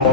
The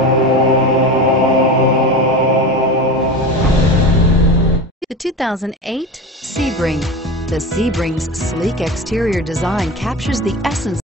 2008 Sebring. The Sebring's sleek exterior design captures the essence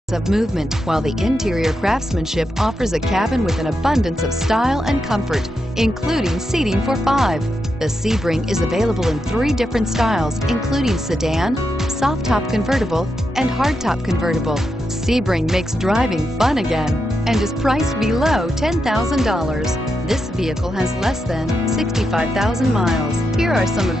of movement, while the interior craftsmanship offers a cabin with an abundance of style and comfort, including seating for five. The Sebring is available in three different styles, including sedan, soft-top convertible, and hardtop convertible. Sebring makes driving fun again and is priced below $10,000. This vehicle has less than 65,000 miles. Here are some of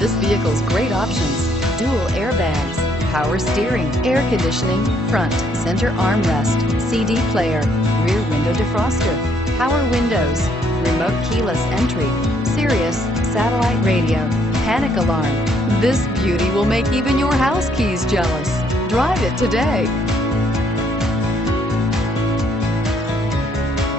this vehicle's great options. Dual airbags, power steering, air conditioning, front, center armrest, CD player, rear window defroster, power windows, remote keyless entry, Sirius satellite radio, panic alarm. This beauty will make even your house keys jealous. Drive it today.